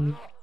Mm.